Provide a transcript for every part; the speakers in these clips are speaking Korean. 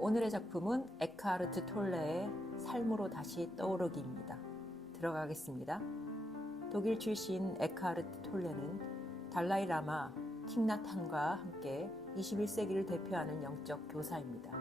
오늘의 작품은 에크하르트 톨레의 삶으로 다시 떠오르기입니다. 들어가겠습니다. 독일 출신 에크하르트 톨레는 달라이 라마 틱나탄과 함께 21세기를 대표하는 영적 교사입니다.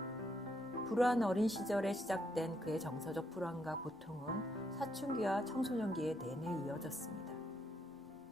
불우한 어린 시절에 시작된 그의 정서적 불안과 고통은 사춘기와 청소년기에 내내 이어졌습니다.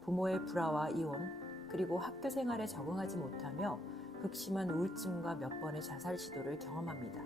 부모의 불화와 이혼, 그리고 학교 생활에 적응하지 못하며 극심한 우울증과 몇 번의 자살 시도를 경험합니다.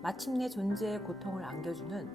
마침내 존재의 고통을 안겨주는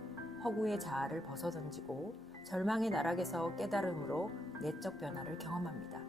허구의 자아를 벗어던지고 절망의 나락에서 깨달음으로 내적 변화를 경험합니다.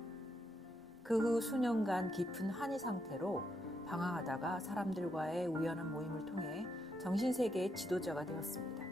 그 후 수년간 깊은 한의 상태로 방황하다가 사람들과의 우연한 모임을 통해 정신세계의 지도자가 되었습니다.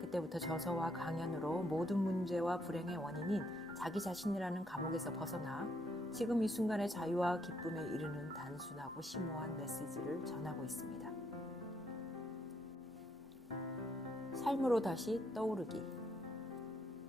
그때부터 저서와 강연으로 모든 문제와 불행의 원인인 자기 자신이라는 감옥에서 벗어나 지금 이 순간의 자유와 기쁨에 이르는 단순하고 심오한 메시지를 전하고 있습니다. 삶으로 다시 떠오르기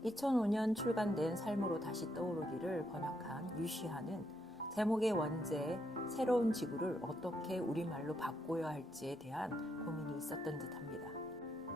2005년 출간된 삶으로 다시 떠오르기를 번역한 유시하는 제목의 원제에 새로운 지구를 어떻게 우리말로 바꿔야 할지에 대한 고민이 있었던 듯합니다.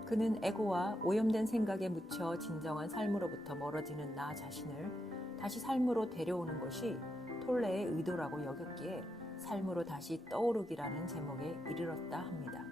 그는 에고와 오염된 생각에 묻혀 진정한 삶으로부터 멀어지는 나 자신을 다시 삶으로 데려오는 것이 톨레의 의도라고 여겼기에 삶으로 다시 떠오르기라는 제목에 이르렀다 합니다.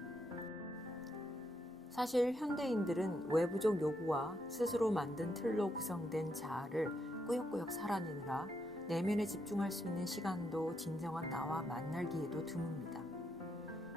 사실 현대인들은 외부적 요구와 스스로 만든 틀로 구성된 자아를 꾸역꾸역 살아내느라 내면에 집중할 수 있는 시간도 진정한 나와 만날 기회도 드뭅니다.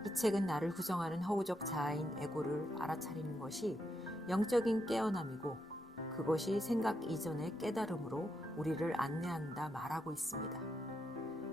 이 책은 나를 구성하는 허구적 자아인 에고를 알아차리는 것이 영적인 깨어남이고 그것이 생각 이전의 깨달음으로 우리를 안내한다 말하고 있습니다.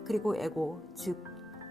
그리고 에고, 즉,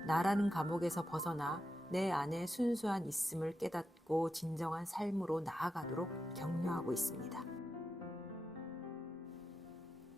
나라는 감옥에서 벗어나 내 안에 순수한 있음을 깨닫고 진정한 삶으로 나아가도록 격려하고 있습니다.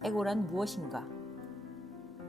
에고란 무엇인가?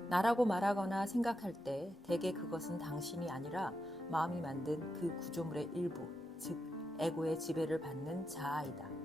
나라고 말하거나 생각할 때 대개 그것은 당신이 아니라 마음이 만든 그 구조물의 일부, 즉, 에고의 지배를 받는 자아이다.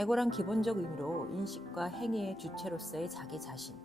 에고란 기본적 의미로 인식과 행위의 주체로서의 자기 자신,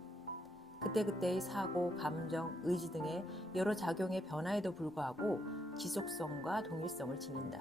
그때그때의 사고, 감정, 의지 등의 여러 작용의 변화에도 불구하고 지속성과 동일성을 지닌다.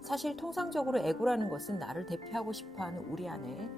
사실 통상적으로 에고라는 것은 나를 대표하고 싶어하는 우리 안의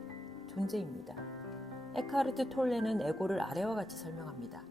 존재입니다. 에카르트 톨레는 에고를 아래와 같이 설명합니다.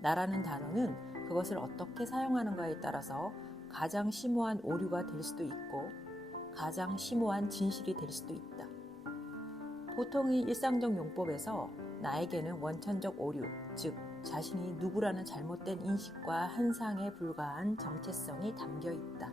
나라는 단어는 그것을 어떻게 사용하는가에 따라서 가장 심오한 오류가 될 수도 있고 가장 심오한 진실이 될 수도 있다. 보통의 일상적 용법에서 나에게는 원천적 오류, 즉 자신이 누구라는 잘못된 인식과 한상에 불과한 정체성이 담겨 있다.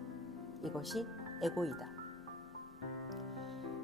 이것이 에고이다.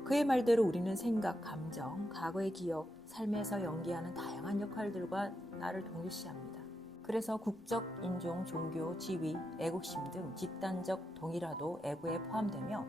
그의 말대로 우리는 생각, 감정, 과거의 기억, 삶에서 연기하는 다양한 역할들과 나를 동일시합니다. 그래서 국적, 인종, 종교, 지위, 애국심 등 집단적 동일화도 에고에 포함되며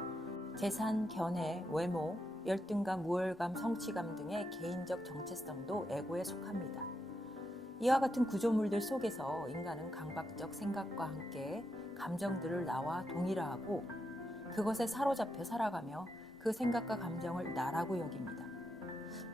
재산, 견해, 외모, 열등감, 우월감, 성취감 등의 개인적 정체성도 에고에 속합니다. 이와 같은 구조물들 속에서 인간은 강박적 생각과 함께 감정들을 나와 동일화하고 그것에 사로잡혀 살아가며 그 생각과 감정을 나라고 여깁니다.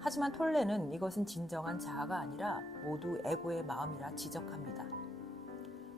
하지만 톨레는 이것은 진정한 자아가 아니라 모두 에고의 마음이라 지적합니다.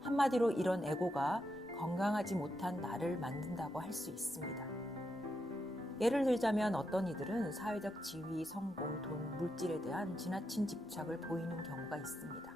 한마디로 이런 에고가 건강하지 못한 나를 만든다고 할 수 있습니다. 예를 들자면 어떤 이들은 사회적 지위, 성공, 돈, 물질에 대한 지나친 집착을 보이는 경우가 있습니다.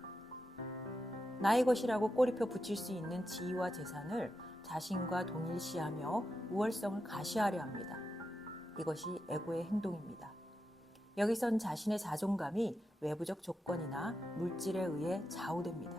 나의 것이라고 꼬리표 붙일 수 있는 지위와 재산을 자신과 동일시하며 우월성을 가시하려 합니다. 이것이 에고의 행동입니다. 여기선 자신의 자존감이 외부적 조건이나 물질에 의해 좌우됩니다.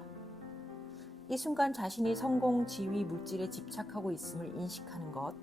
이 순간 자신이 성공, 지위, 물질에 집착하고 있음을 인식하는 것,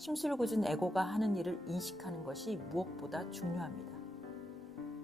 심술 궂은 에고가 하는 일을 인식하는 것이 무엇보다 중요합니다.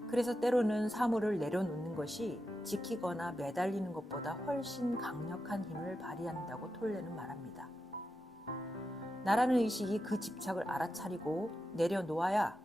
그래서 때로는 사물을 내려놓는 것이 지키거나 매달리는 것보다 훨씬 강력한 힘을 발휘한다고 톨레는 말합니다. 나라는 의식이 그 집착을 알아차리고 내려놓아야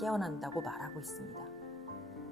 깨어난다고 말하고 있습니다.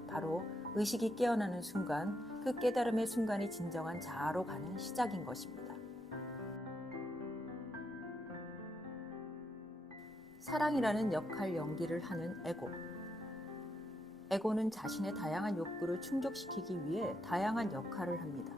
바로 의식이 깨어나는 순간 그 깨달음의 순간이 진정한 자아로 가는 시작인 것입니다. 사랑이라는 역할 연기를 하는 에고. 에고는 자신의 다양한 욕구를 충족시키기 위해 다양한 역할을 합니다.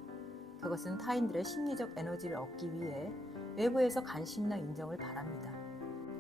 그것은 타인들의 심리적 에너지를 얻기 위해 외부에서 관심이나 인정을 바랍니다.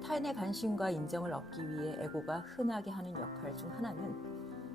타인의 관심과 인정을 얻기 위해 에고가 흔하게 하는 역할 중 하나는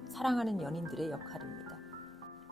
사랑하는 연인들의 역할입니다.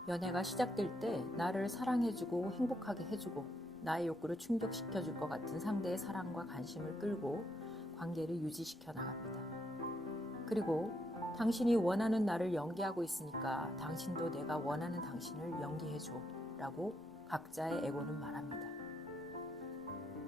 연애가 시작될 때 나를 사랑해주고 행복하게 해주고 나의 욕구를 충족시켜줄 것 같은 상대의 사랑과 관심을 끌고 관계를 유지시켜 나갑니다. 그리고 당신이 원하는 나를 연기하고 있으니까 당신도 내가 원하는 당신을 연기해줘 라고 각자의 에고는 말합니다.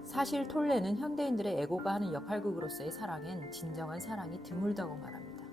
사실 톨레는 현대인들의 에고가 하는 역할극으로서의 사랑엔 진정한 사랑이 드물다고 말합니다.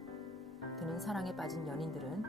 그는 사랑에 빠진 연인들은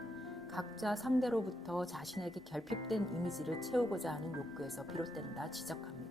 각자 상대로부터 자신에게 결핍된 이미지를 채우고자 하는 욕구에서 비롯된다 지적합니다.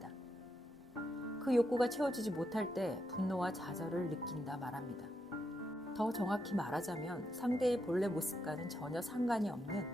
그 욕구가 채워지지 못할 때 분노와 좌절을 느낀다 말합니다. 더 정확히 말하자면 상대의 본래 모습과는 전혀 상관이 없는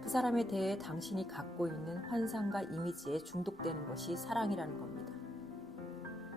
그 사람에 대해 당신이 갖고 있는 환상과 이미지에 중독되는 것이 사랑이라는 겁니다.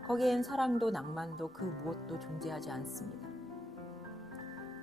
거기엔 사랑도 낭만도 그 무엇도 존재하지 않습니다.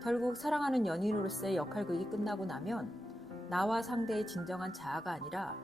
결국 사랑하는 연인으로서의 역할극이 끝나고 나면 나와 상대의 진정한 자아가 아니라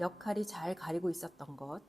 역할이 잘 가리고 있었던 것,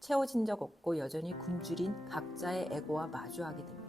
채워진 적 없고 여전히 굶주린 각자의 에고와 마주하게 됩니다.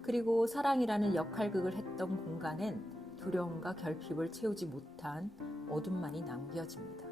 그리고 사랑이라는 역할극을 했던 공간엔 두려움과 결핍을 채우지 못한 어둠만이 남겨집니다.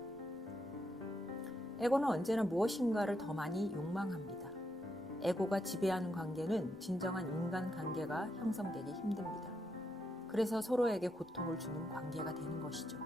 에고는 언제나 무엇인가를 더 많이 욕망합니다. 에고가 지배하는 관계는 진정한 인간 관계가 형성되기 힘듭니다. 그래서 서로에게 고통을 주는 관계가 되는 것이죠.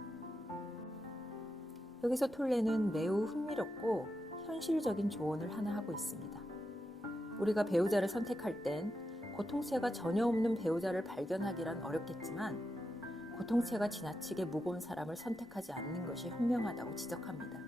여기서 톨레는 매우 흥미롭고 현실적인 조언을 하나 하고 있습니다. 우리가 배우자를 선택할 땐 고통체가 전혀 없는 배우자를 발견하기란 어렵겠지만 고통체가 지나치게 무거운 사람을 선택하지 않는 것이 현명하다고 지적합니다.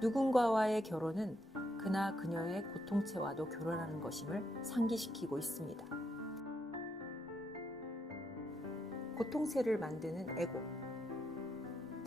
누군가와의 결혼은 그나 그녀의 고통체와도 결혼하는 것임을 상기시키고 있습니다. 고통체를 만드는 에고.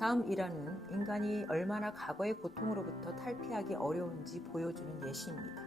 다음 일화는 인간이 얼마나 과거의 고통으로부터 탈피하기 어려운지 보여주는 예시입니다.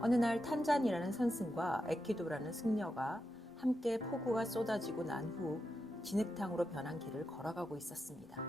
어느 날 탄잔이라는 선승과 에키도라는 승려가 함께 폭우가 쏟아지고 난 후 진흙탕으로 변한 길을 걸어가고 있었습니다.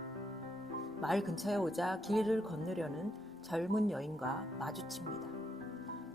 마을 근처에 오자 길을 건너려는 젊은 여인과 마주칩니다.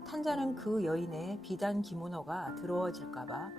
탄자는 그 여인의 비단 기모노가 더러워질까봐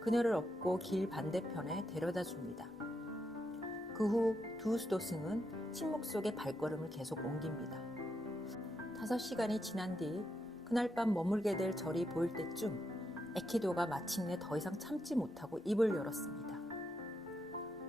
그녀를 업고 길 반대편에 데려다 줍니다. 그 후 두 수도승은 침묵 속에 발걸음을 계속 옮깁니다. 다섯 시간이 지난 뒤 그날 밤 머물게 될 절이 보일 때쯤 에키도가 마침내 더 이상 참지 못하고 입을 열었습니다.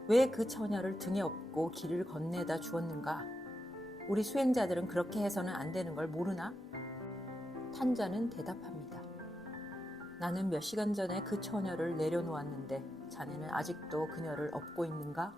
왜 그 처녀를 등에 업고 길을 건네다 주었는가? 우리 수행자들은 그렇게 해서는 안 되는 걸 모르나? 탄자는 대답합니다. 나는 몇 시간 전에 그 처녀를 내려놓았는데 자네는 아직도 그녀를 업고 있는가?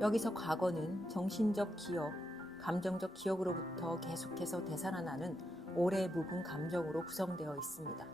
여기서 과거는 정신적 기억, 감정적 기억으로부터 계속해서 되살아나는 오래 묵은 감정으로 구성되어 있습니다.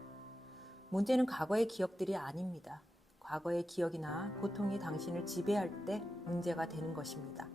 문제는 과거의 기억들이 아닙니다. 과거의 기억이나 고통이 당신을 지배할 때 문제가 되는 것입니다.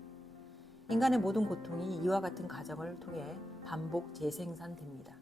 인간의 모든 고통이 이와 같은 과정을 통해 반복 재생산됩니다.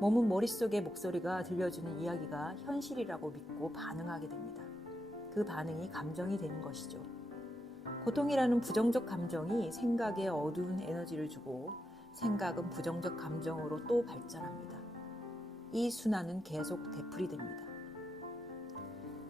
몸은 머릿속의 목소리가 들려주는 이야기가 현실이라고 믿고 반응하게 됩니다. 그 반응이 감정이 되는 것이죠. 고통이라는 부정적 감정이 생각에 어두운 에너지를 주고 생각은 부정적 감정으로 또 발전합니다. 이 순환은 계속 되풀이 됩니다.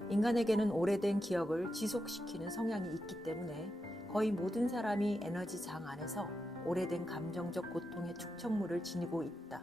인간에게는 오래된 기억을 지속시키는 성향이 있기 때문에 거의 모든 사람이 에너지 장 안에서 오래된 감정적 고통의 축적물을 지니고 있다.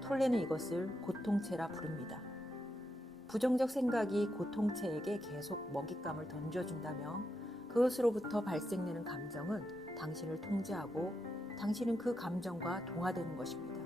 톨레는 이것을 고통체라 부릅니다. 부정적 생각이 고통체에게 계속 먹잇감을 던져준다며 그것으로부터 발생되는 감정은 당신을 통제하고 당신은 그 감정과 동화되는 것입니다.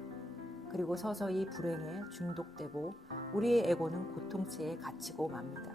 그리고 서서히 불행에 중독되고 우리의 에고는 고통체에 갇히고 맙니다.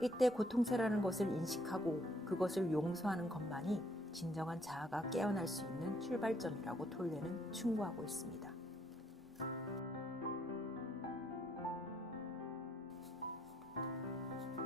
이때 고통체라는 것을 인식하고 그것을 용서하는 것만이 진정한 자아가 깨어날 수 있는 출발점이라고 톨레는 충고하고 있습니다.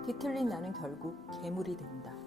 뒤틀린 나는 결국 괴물이 된다.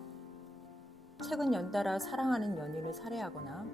최근 연달아 사랑하는 연인을 살해하거나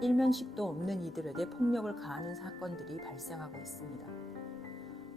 일면식도 없는 이들에게 폭력을 가하는 사건들이 발생하고 있습니다.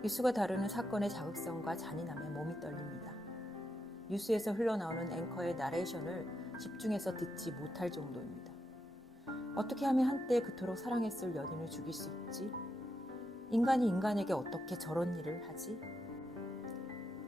뉴스가 다루는 사건의 자극성과 잔인함에 몸이 떨립니다. 뉴스에서 흘러나오는 앵커의 나레이션을 집중해서 듣지 못할 정도입니다. 어떻게 하면 한때 그토록 사랑했을 연인을 죽일 수 있지? 인간이 인간에게 어떻게 저런 일을 하지?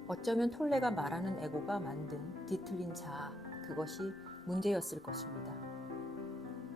어쩌면 톨레가 말하는 에고가 만든 뒤틀린 자아, 그것이 문제였을 것입니다.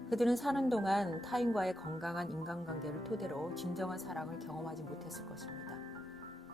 그들은 사는 동안 타인과의 건강한 인간관계를 토대로 진정한 사랑을 경험하지 못했을 것입니다.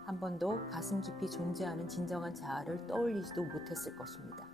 한 번도 가슴 깊이 존재하는 진정한 자아를 떠올리지도 못했을 것입니다.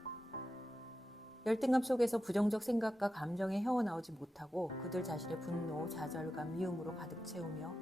열등감 속에서 부정적 생각과 감정에 헤어나오지 못하고 그들 자신의 분노, 좌절감, 미움으로 가득 채우며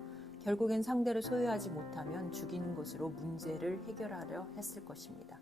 결국엔 상대를 소유하지 못하면 죽이는 것으로 문제를 해결하려 했을 것입니다.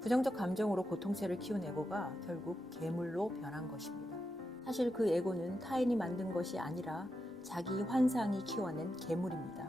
부정적 감정으로 고통체를 키운 에고가 결국 괴물로 변한 것입니다. 사실 그 에고는 타인이 만든 것이 아니라 자기 환상이 키워낸 괴물입니다.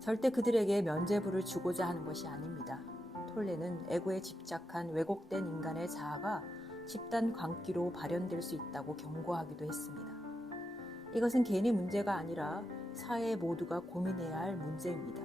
절대 그들에게 면죄부를 주고자 하는 것이 아닙니다. 톨레는 에고에 집착한 왜곡된 인간의 자아가 집단 광기로 발현될 수 있다고 경고하기도 했습니다. 이것은 개인의 문제가 아니라 사회 모두가 고민해야 할 문제입니다.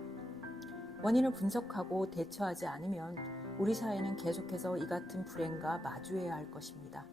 원인을 분석하고 대처하지 않으면 우리 사회는 계속해서 이 같은 불행과 마주해야 할 것입니다.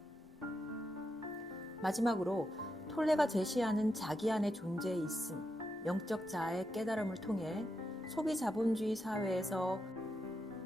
마지막으로 톨레가 제시하는 자기 안의 존재의 있음, 영적 자아의 깨달음을 통해 소비 자본주의 사회에서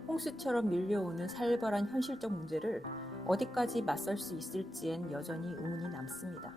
홍수처럼 밀려오는 살벌한 현실적 문제를 어디까지 맞설 수 있을지엔 여전히 의문이 남습니다.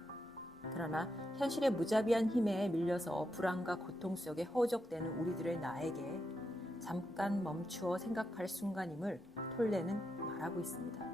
그러나 현실의 무자비한 힘에 밀려서 불안과 고통 속에 허우적대는 우리들의 나에게 잠깐 멈추어 생각할 순간임을 톨레는 말하고 있습니다.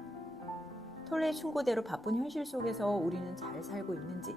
톨레의 충고대로 바쁜 현실 속에서 우리는 잘 살고 있는지,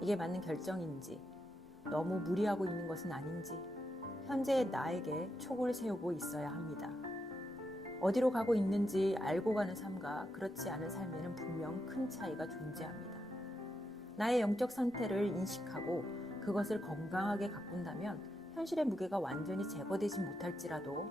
이게 맞는 결정인지, 너무 무리하고 있는 것은 아닌지, 현재의 나에게 촉을 세우고 있어야 합니다. 어디로 가고 있는지 알고 가는 삶과 그렇지 않은 삶에는 분명 큰 차이가 존재합니다. 나의 영적 상태를 인식하고 그것을 건강하게 가꾼다면 현실의 무게가 완전히 제거되지 못할지라도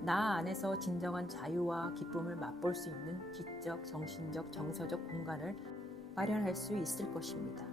나 안에서 진정한 자유와 기쁨을 맛볼 수 있는 지적, 정신적, 정서적 공간을 마련할 수 있을 것입니다.